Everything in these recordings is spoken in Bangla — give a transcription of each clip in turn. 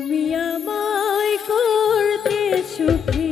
তুমি আমায় করতে সুখী।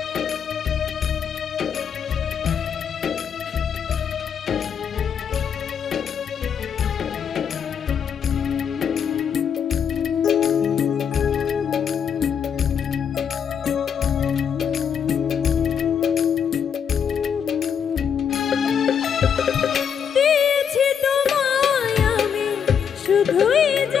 Who is it?